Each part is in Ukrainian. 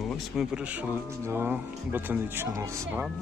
Ось ми прийшли до ботанічного саду.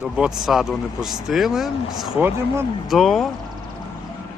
До ботсаду не пустили. Сходимо до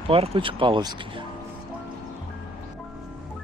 парку Чкаловський.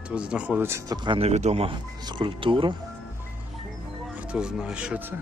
Тут знаходиться така невідома скульптура. Хто знає, що це?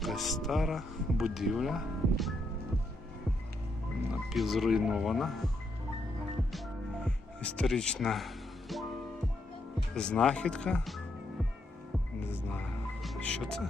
Якась стара будівля. Напівзруйнована. Історична знахідка. Що це.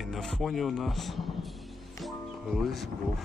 І на фоні у нас колись був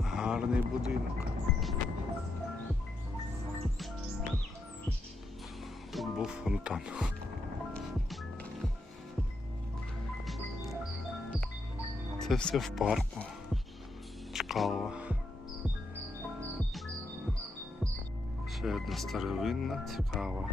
гарний будинок. Тут був фонтан. Це все в парку. Чкалова. Ще одна старовинна, цікава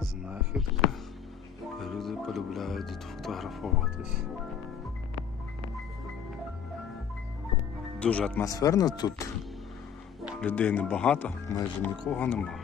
знахідка. Люди полюбляють тут фотографуватись. Дуже атмосферно тут. Людей небагато, майже нікого нема.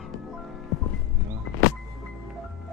Я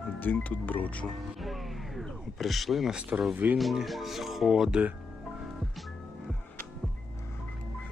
один тут броджу. Прийшли на старовинні сходи.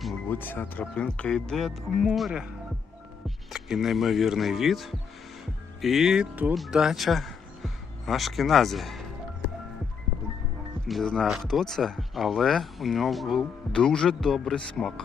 Мабуть, ця тропинка йде до моря. Такий неймовірний від. І тут дача Ашкіназі. Не знаю хто це, але у нього був дуже добрий смак.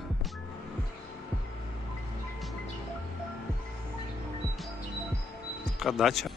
Така дача.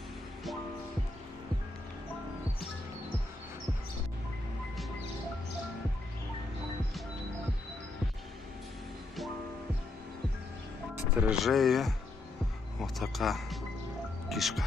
Стережеє отака кішка.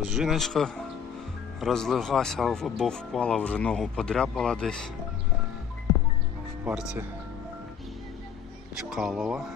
Ось жіночка розлеглася або впала, вже ногу подряпала десь в парці Чкалова.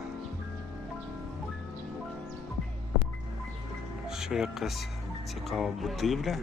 Ще якась цікава будівля.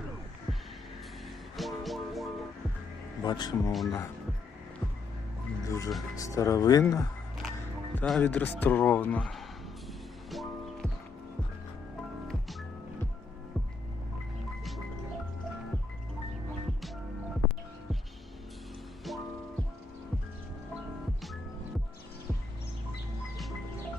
Бачимо вона дуже старовинна та відреставрована.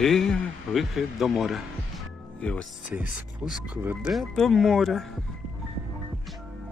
І вихід до моря. І ось цей спуск веде до моря.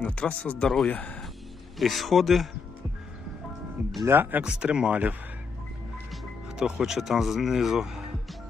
На трасу здоров'я. І сходи для екстремалів. Хто хоче там знизу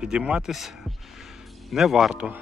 підійматися, не варто.